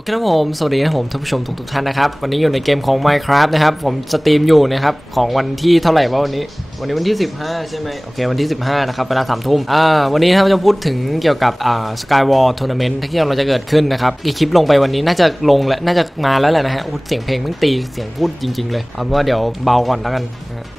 โอเคครับผม สวัสดีนะผมท่านผู้ชมทุกๆท่านนะครับ วันนี้อยู่ในเกมของ Minecraft นะครับ ผมสตรีมอยู่นะครับ ของวันที่เท่าไหร่วะวันนี้ วันนี้วันที่ 15 ใช่ไหมโอเค วันที่ 15 นะครับเวลา3ทุ่มอ่าวันนี้นะครับจะพูดถึงเกี่ยวกับอ่า Skywars Tournament ที่เราจะเกิดขึ้นนะครับอีกคลิปลงไปวันนี้น่าจะลงและน่าจะมาแล้วแหละนะฮะเสียงเพลงมันตีเสียงพูดจริง ๆ เลยเอาว่าเดี๋ยวเบาก่อนแล้วกัน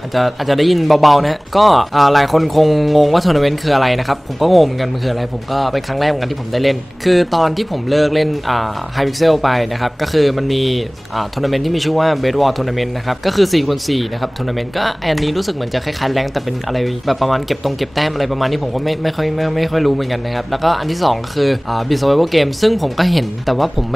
อาจจะอาจจะได้ยินเบาๆนะฮะก็อ่าหลายคนคงงงว่าทัวร์นาเมนต์คืออะไรนะครับผมก็งงเหมือนกันมันคืออะไรผมก็เป็นครั้งแรกเหมือนกันที่ผมได้เล่น คือตอนที่ผมเลิกเล่นอ่า Hypixel ไปนะครับ ก็คือมันมีอ่าทัวร์นาเมนต์ที่มีชื่อว่า Bedwars Tournament นะครับ ก็คือ4คูณ4นะครับทัวร์นาเมนต์ก็อันนี้รู้สึกเหมือนจะคล้ายๆ rank แต่เป็นอะไรแบบประมาณเก็บตรงเก็บแต้มอะไรประมาณนี้ผมก็ไม่ไม่ค่อยไม่ไม่ค่อยรู้เหมือนกันนะครับ แล้วก็อันที่สองก็คืออ่า Blitz Survival Games ซึ่งผมก็เห็นแต่ว่าผมไ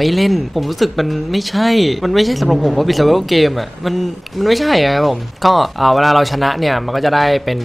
ม่เล่น ผมรู้สึกมันไม่ใช่ มันไม่ใช่สำหรับผมว่า Blitz Survival Games อะมันมันไม่ใช่ครับผมก็อ่าเวลาเราชนะเนี่ยมันก็จะได้เป็น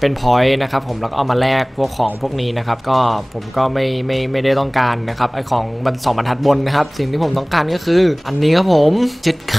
เป็น point นะครับผมแล้วก็เอามาแลกพวกของพวกนี้นะครับก็ผมก็ไม่ไม่ไม่ได้ต้องการนะครับไอของมันสองบรรทัดบนนะครับ สิ่งที่ผมต้องการก็คือ อันนี้ครับผมเจ็ด K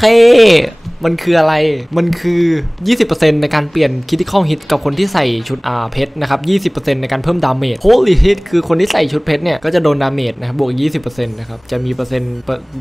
มันคืออะไร มันคือ 20%ในการเปลี่ยนคิ t ิคอลฮิตกับคนที่ใส่ชุดอาเพชรนะครับ 20%ในการเพิ่ม damage holy hit คือคนที่ใส่ชุดเพชรเนี่ย ก็จะโดน damage นะครับบวก 20%นะครับ จะมีเปอร์เซ็นต์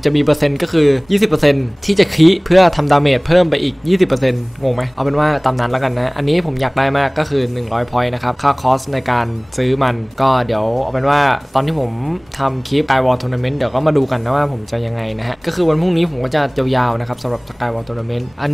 จะมีเปอร์เซ็นต์ก็คือ 20%ที่จะคิเพื่อทำ damage เพิ่มไปอีก 20%งงไหมเอาเป็นว่าตามนั้นแล้วกันนะ อันนี้ผมอยากได้มากก็คือ 100 พอยต์นะครับค่าคอสในการซื้อมันก็เดี๋ยวเอาเป็นว่าตอนที่ผมทำคลิป Skywall Tournament เดี๋ยวก็มาดูกันนะว่าผมจะยังไงนะฮะก็คือวันพรุ่งนี้ผมก็จะยาวๆนะครับสำหรับ Skywall Tournament อัน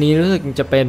นี้รู้สึกจะเป็น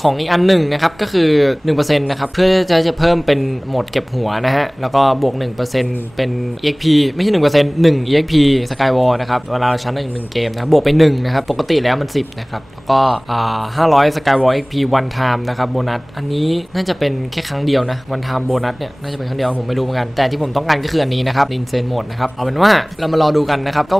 ของอีกอันหนึ่งนะครับ ก็คือ 1%นะครับ เพื่อจะจะเพิ่มเป็นโหมดเก็บหัวนะฮะ แล้วก็บวก 1%เป็น EXP ไม่ใช่ 1% 1 EXP Skywall นะครับ เวลาเราชนะหนึ่งเกมนะครับ บวกไป1นะครับ ปกติแล้วมัน 10 นะครับ แล้วก็อ่า500 Skywall XP one time นะครับโบนัส อันนี้น่าจะเป็นแค่ครั้งเดียวนะ one time โบนัสเนี่ย น่าจะเป็นครั้งเดียวผมไม่รู้เหมือนกัน แต่ที่ผมต้องการก็คืออันนี้นะครับ Insane Mode นะครับ เอาเป็นว่าเรามารอดูกันนะครับ ก็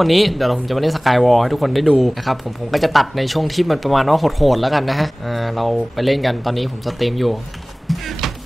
วันนี้เดี๋ยวผมจะมาเล่น Skywall ให้ทุกคนได้ดูนะครับ ผมผมก็จะตัดในช่วงที่มันประมาณว่าโหดๆแล้วกันนะฮะ อ่า เราไปเล่นกันตอนนี้ผมสตรีมอยู่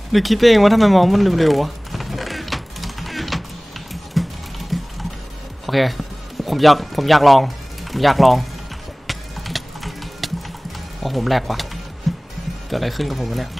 หรือคิดเองว่าทำไมมองมันเร็วๆวะ โอเค ผมอยาก ผมอยากลอง ผมอยากลองโอ้ผมแหลกว่ะเกิดอะไรขึ้นกับผมวะเนี่ย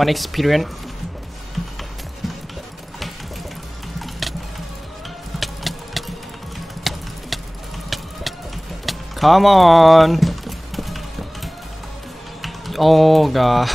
one experience come on oh god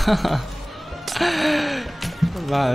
บ้า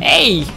เ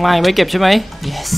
ข้างล่างยังไม่เก็บใช่ไหม yes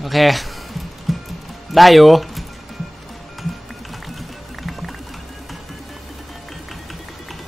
โอเค ได้อยู่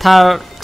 ถ้า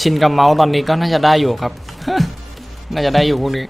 ชินกับเมาส์ตอนนี้ก็น่าจะได้อยู่ครับ น่าจะได้อยู่พวกนี้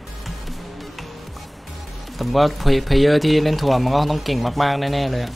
แต่ว่า player ที่เล่นทัวร์มันก็ต้องเก่งมากๆ แน่ ๆ เลยอะ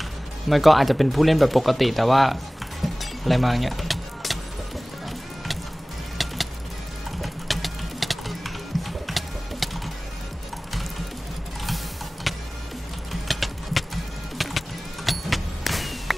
ไม่ก็อาจจะเป็นผู้เล่นแบบปกติแต่ว่าอะไรมาเงี้ย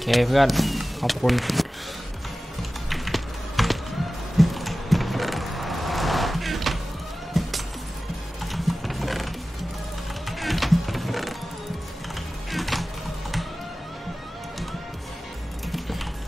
เคเพื่อน ขอบคุณ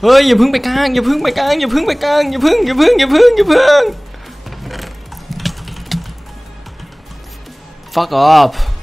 เฮ้ย อย่าพึ่งไปกลาง อย่าพึ่งไปกลาง อย่าพึ่งไปกลาง อย่าพึ่ง อย่าพึ่ง อย่าพึ่ง อย่าพึ่ง fuck up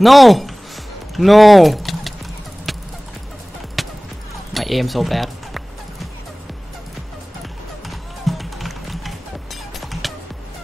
No! No! My aim so bad.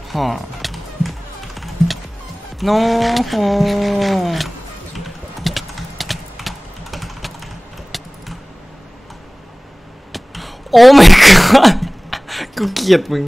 Huh. No! Oh my god! กูเกลียดมึง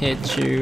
Hit you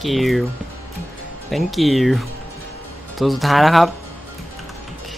thank you thank you ตัวสุดท้ายแล้วครับ โอเค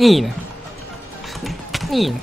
นี่นะ นี่นะ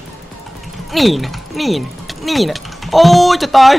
นี่นะ นี่นะ นี่นะ โอ้จะตาย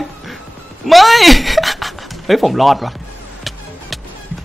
ไม่ เฮ้ย ผมรอดวะ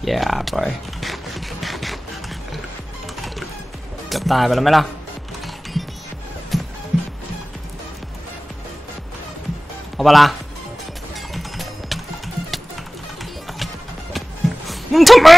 อย่าไป เกับตายไปแล้วไหมล่ะเอาเปล่ามึงทำไม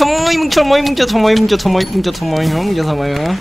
ทำไมมึงทำไมมึงจะทำไมมึงจะทำไมมึงจะทำไมฮะมึงจะทำไมฮะ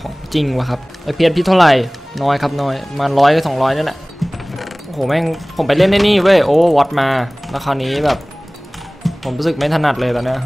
ของจริงวะครับไอเพียรพี่เท่าไหร่น้อยครับน้อยมาร้อยสองร้อยนี่แหละโอ้โหแม่งผมไปเล่นในนี่เว้ยโอ้วัดมาแล้วคราวนี้แบบ ผมรู้สึกไม่ถนัดเลยตอนเนี้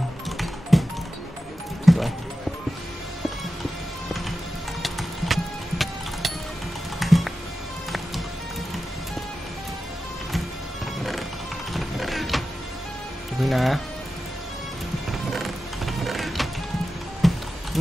อย่าเพึ่งนะ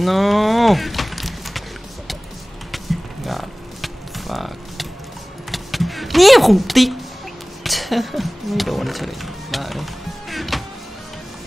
no God fuck เนี่ผมติ๊ก ไม่โดนเฉยได้เลย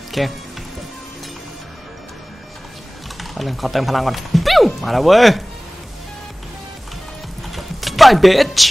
โอเคตอนนึงขอเติมพลังก่อน ปิ้ว มาแล้วเว้ย bye bitch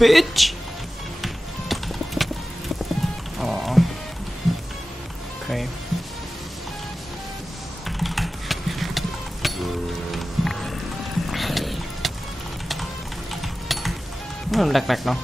bitch Oh. Okay. Nó lạch lạch đâu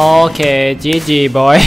เนาะโอเค GG boy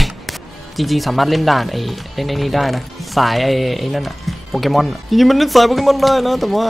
จริง ๆ สามารถเล่นด่านไอ้เล่นไอ้นี่ได้นะ สายไอ้ไอ้นั่นอะโปเกมอนจริงๆมันเล่นสายโปเกมอนได้นะ แต่ว่า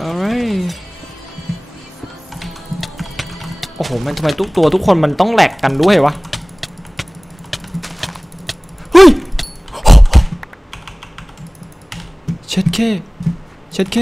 อะไรโอ้โห มันทำไมทุกตัวทุกคนมันต้องแหลกกันด้วยวะเฮ้ยเช็ดเคเช็ดเค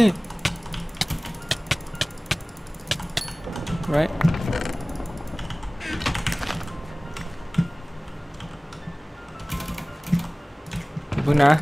right พิ่งนะ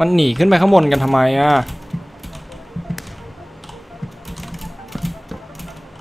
มันหนีขึ้นไปข้างบนกันทำไมอะ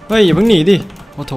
เฮ้ย อย่าเพิ่งหนีดิ โอ้โถ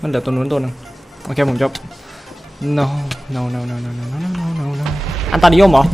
มันเดี๋ยวตัวนู้นตัวนึงโอเคผมจบ no no no no no no no no no no อันตานิยมเหรอ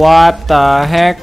What the heck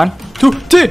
One two three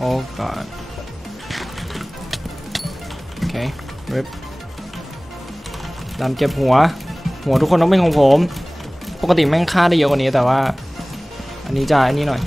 Oh god โอเคเว็บดำเก็บหัว หัวทุกคนต้องเป็นของผม ปกติแม่งฆ่าได้เยอะกว่านี้แต่ว่า อันนี้จะอันนี้หน่อย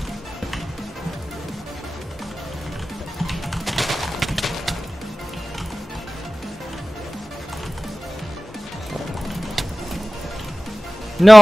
no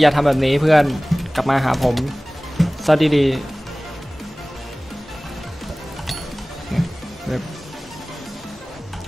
อย่าทำแบบนี้เพื่อนกลับมาหาผมซะดีดีเ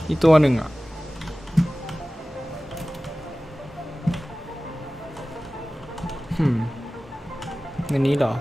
อีกตัวหนึ่งอะหืมในนี้เหรอ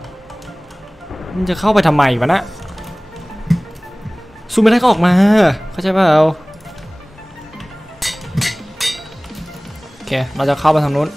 มันจะเข้าไปทำไมวะนะซูมไม่ได้ก็ออกมา เข้าใจเปล่าโอเค เราจะเข้าไปทางนู้น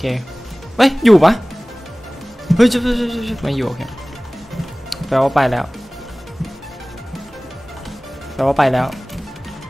เคเฮ้ย อยู่ปะเฮ้ยจุ๊บจุ๊บจุ๊บไม่อยู่โอเคแปลว่าไปแล้ว แปลว่าไปแล้ว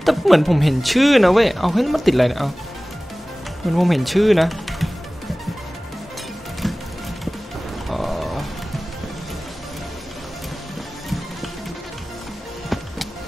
แต่เหมือนผมเห็นชื่อนะเว้ย เอาเฮ้ยมันติดอะไรเนี่ย เอาเหมือนผมเห็นชื่อนะอ่อ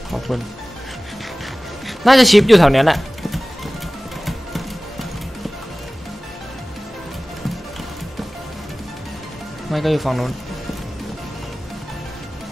ขออบคุณ น่าจะชิปอยู่แถวเนี้ยแหละ ไม่ก็อยู่ฝั่งนู้น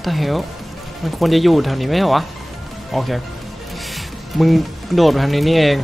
ตาเฮลมันควรจะอยู่แถวนี้ไหมเหรอวะ โอเค มึงโดดมาทางนี้นี่เอง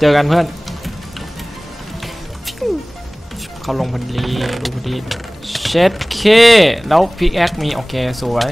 เจอกันเพื่อน เขาลงพอดีดูพอดีเช็ดเค แล้วพิกแอคมี โอเค สวย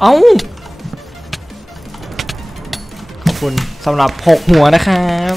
เอ้า ขอบคุณสำหรับ 6 หัวนะครับ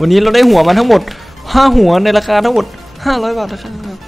วันนี้เราได้หัวมาทั้งหมด 5 หัวในราคาทั้งหมด 500บาทนะครับ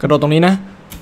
กระโดดตรงนี้นะ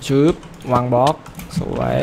ชึบวางบล็อกสวย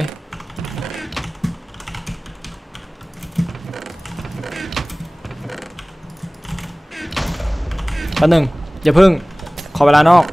แป๊บหนึ่งอย่าพึ่งขอเวลานอก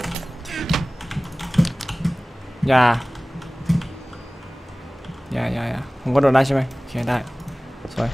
อย่า อย่าอย่าอย่าผมก็โดดได้ใช่ไหมโอเคได้สวย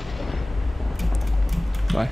สวย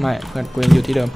ไม่เพื่อนกูยังอยู่ที่เดิม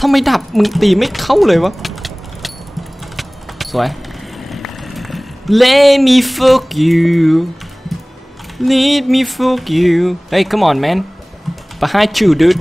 ทำไมดับมึงตีไม่เข้าเลยวะ สวย Let me fuck you Need me fuck you Hey come on man Behind you dude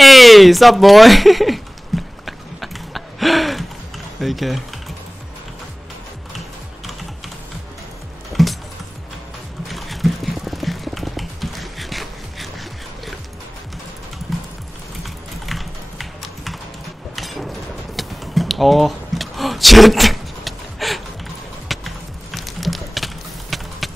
Hey sup boy โอเคโอ้ชิ ต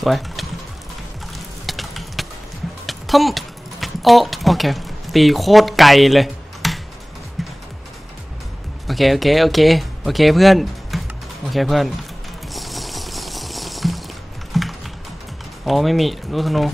สวยทำโอ้โอเค ตีโคตรไกลเลย โอเค โอเค โอเค โอเคเพื่อน โอเคเพื่อนอ๋อ ไม่มีลูกธนู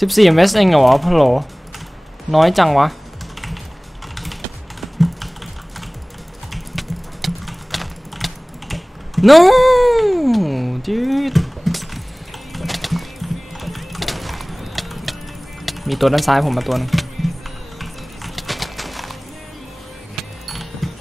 สิบสี่เมสเองเหรอพะโหล น้อยจังวะ no dude มีตัวด้านซ้ายผมมาตัวหนึง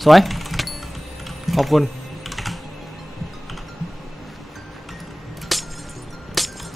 สวย ขอบคุณ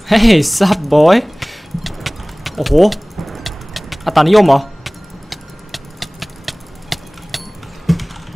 เฮ้ยซับบอย โอ้โห อัตรานิยมเหรอ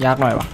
ยากหน่อยวะ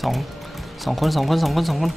สองสองคนสองคนสองคนสองคน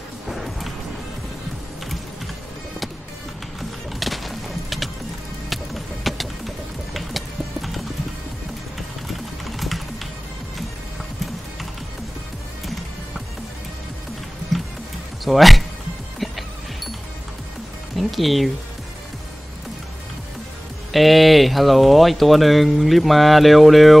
เอ้ฮัลโหลอีกตัวหนึ่งรีบมาเร็วเร็ว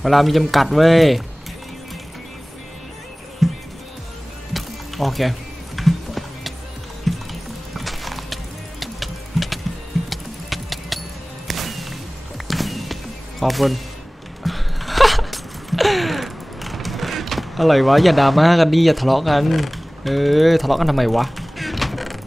เวลามีจำกัดเว้ย โอเค ขอบคุณ อะไรวะ อย่าดราม่ากันดิ อย่าทะเลาะกัน เออ ทะเลาะกันทำไมวะ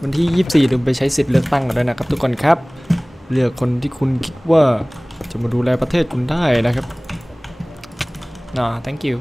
วันที่ 24ลืมไปใช้สิทธิ์เลือกตั้งกันด้วยนะครับทุกคนครับ เลือกคนที่คุณคิดว่าจะมาดูแลประเทศคุณได้นะครับน่า thank you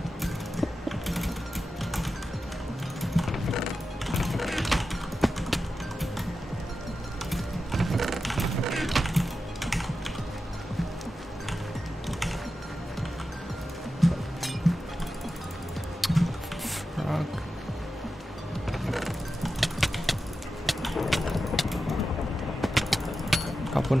อบคุณ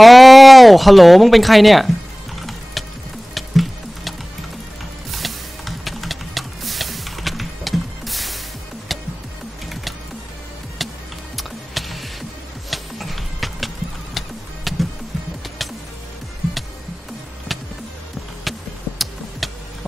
โอ้ฮัลโหลมึงเป็นใครเนี่ย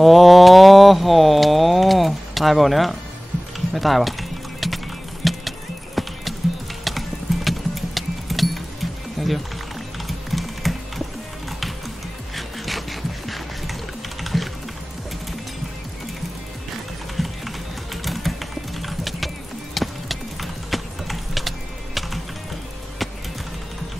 โอ้โห ตายเปล่าเนี้ย ไม่ตายวะเดี๋ยว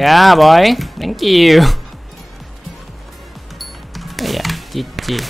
Yeah boy, thank you. Yeah, GG.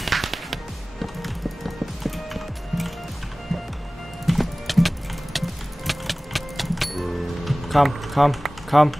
Come, come, come,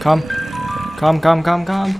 come, come, come, come, come.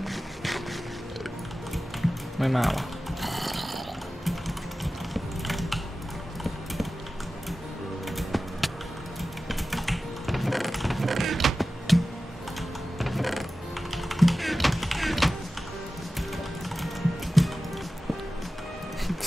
Mới mau à?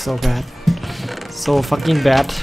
So bad. So fucking bad.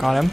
Got him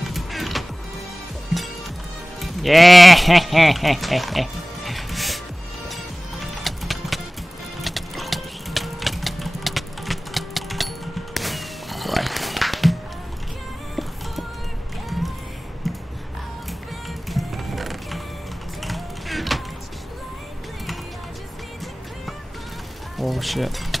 Oh shit.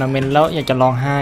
นาเมนต์แล้วอยากจะร้องไห้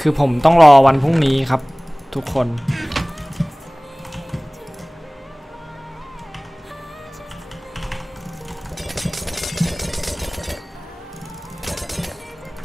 คือผมต้องรอวันพรุ่งนี้ครับ ทุกคน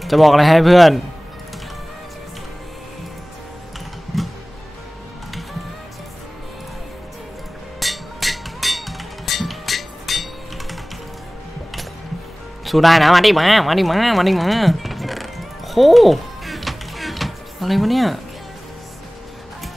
จะบอกอะไรให้เพื่อน สู้ได้นะ มาดิมา มาดิมา มาดิมาโหอะไรวะเนี่ย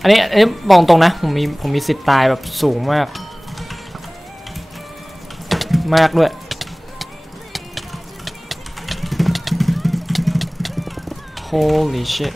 อันนี้อันนี้บอกตรงนะ ผมมีผมมีสิทธิ์ตายแบบสูงมาก มากด้วย holy shit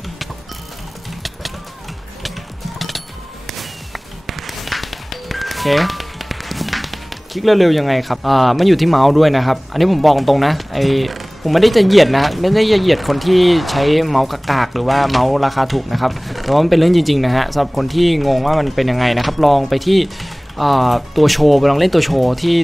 โอเค คลิกเร็วๆยังไงครับอ่ามันอยู่ที่เมาส์ด้วยนะครับ อันนี้ผมบอกตรงๆนะไอผมไม่ได้จะเหยียดนะไม่ได้จะเหยียดคนที่ใช้เมาส์กากๆ หรือว่าเมาส์ราคาถูกนะครับแต่ว่ามันเป็นเรื่องจริงๆนะฮะสำหรับคนที่งงว่ามันเป็นยังไงนะครับ ลองไปที่อ่าตัวโชว์ไปลองเล่นตัวโชว์ที่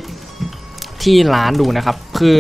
ที่ร้านดูนะครับ คือ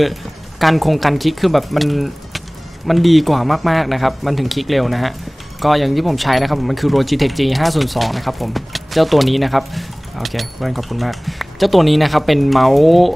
การคงการคลิกคือแบบมันมันดีกว่ามากๆนะครับ มันถึงคลิกเร็วนะฮะก็อย่างที่ผมใช้นะครับมันคือ Logitech G 502นะครับผมเจ้าตัวนี้นะครับโอเคเพื่อนขอบคุณมาก จ้าตัวนี้นะครับเป็นเมาส์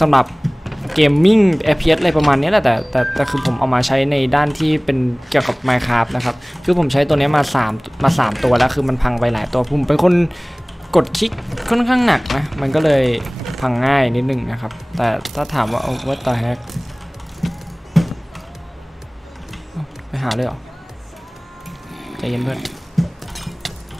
สำหรับเกมมิ่ง FPS อะไรประมาณนี้แหละแต่แต่แต่คือผมเอามาใช้ในด้านที่เป็นเกี่ยวกับ Minecraft นะครับ คือผมใช้ตัวนี้มา3มา3 ตัวแล้วคือมันพังไปหลายตัวผมเป็นคนกดคลิกค่อนข้างหนักนะ มันก็เลยพังง่ายนิดนึงนะครับ แต่ถ้าถามว่าเอาว่าต่อแฮกไปหาเลยเหรอใจเย็นเพื่อน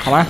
เข้ามา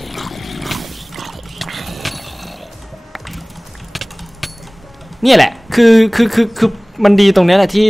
เนี่ยแหละคือคือคือคือมันดีตรงเนี้ยแหละที่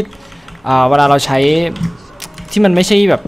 อ่าเวลาเราใช้ที่มันไม่ใช่แบบ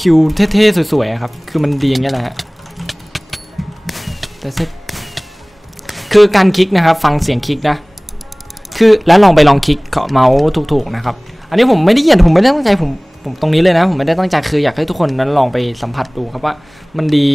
คิวเท่ๆสวยๆครับ คือมันดีอย่างเงี้ยแหละฮะแต่คือการคลิกนะครับ ฟังเสียงคลิกนะ คือแล้วลองไปลองคลิกเมาส์ถูกๆนะครับ อันนี้ผมไม่ได้เหยียดผมไม่ได้ตั้งใจผมผมตรงนี้เลยนะ ผมไม่ได้ตั้งใจคืออยากให้ทุกคนนั้นลองไปสัมผัสดูครับว่า มันดี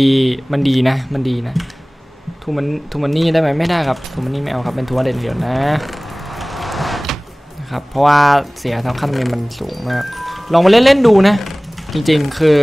มันดีนะ มันดีนะ ทูมันทูมันนี่ได้ไหมไม่ได้ครับทูมันนี่ไม่เอาครับเป็นทัวเด่นเดียวนะนะครับเพราะว่าเสียทางขั้นเงินมันสูงมาก ลองมาเล่นเล่นๆดูนะ จริงๆคือ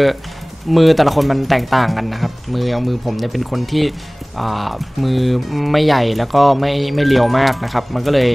มือแต่ละคนมันแตกต่างกันนะครับ มือเอามือผมเนี่ยเป็นคนที่มือไม่ใหญ่แล้วก็ไม่ไม่เรียวมากนะครับ มันก็เลย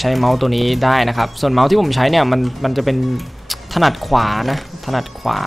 ใช้เมาส์ตัวนี้ได้นะครับ ส่วนเมาส์ที่ผมใช้เนี่ยมันมันจะเป็นถนัดขวานะถนัดขวา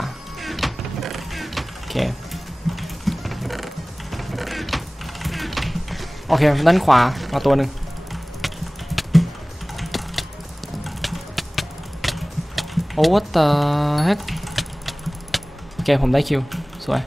โอเค โอเค ด้านขวา มาตัวหนึ่งโอ้ what the heck โอเค ผมได้คิว สวย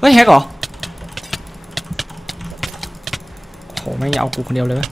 เฮ้ยแฮกเหรอโหไม่อย่าเอากูคนเดียวเลยเว้ย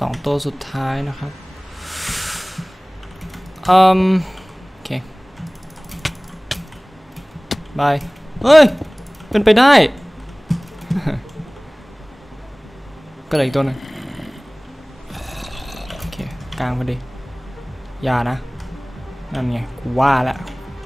สองตัวสุดท้ายนะครับอืมโอเคบายเฮ้ย เป็นไปได้ ก็เหลยอีกตัวหนึงโอเคกลางพอดีอย่านะ นั่นไง กูว่าแล้ว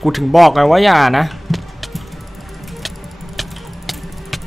กูถึงบอกไงว่าอย่านะ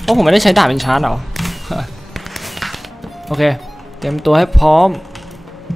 เพราะผมไม่ได้ใช้ดาบเป็นชาร์จหรอ โอเค รียมตัวให้พร้อม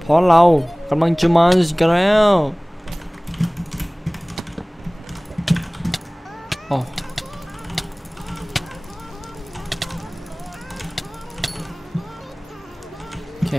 เพราะเรากำลังจะมากันแล้วโอ้โอเค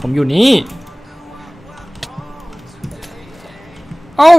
ผมอยู่นี่ เอ้า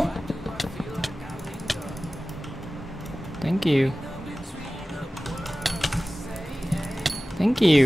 thank you thank you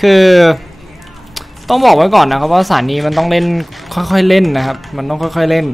คือต้องบอกไว้ก่อนนะครับว่าสารนี้มันต้องเล่นค่อยๆเล่นนะครับ มันต้องค่อยๆเล่น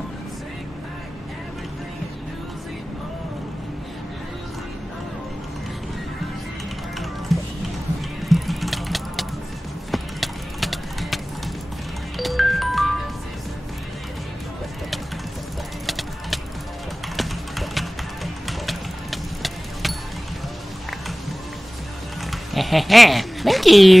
แฮ่ thank you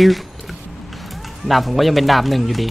ดาบผมก็ยังเป็นดาบหนึ่งอยู่ดี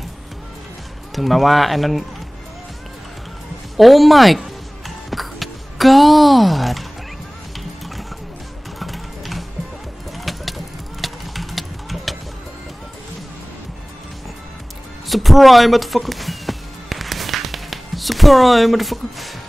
ถึงแม้ว่าอันนั้น oh my god surprise motherfucker surprise motherfucker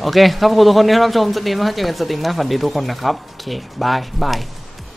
โอเค ครับขอบคุณทุกคนที่รับชมสตรีมนะครับเจอกันสตรีมหน้าฝันดีทุกคนนะครับ โอเค บาย บาย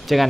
เจอกัน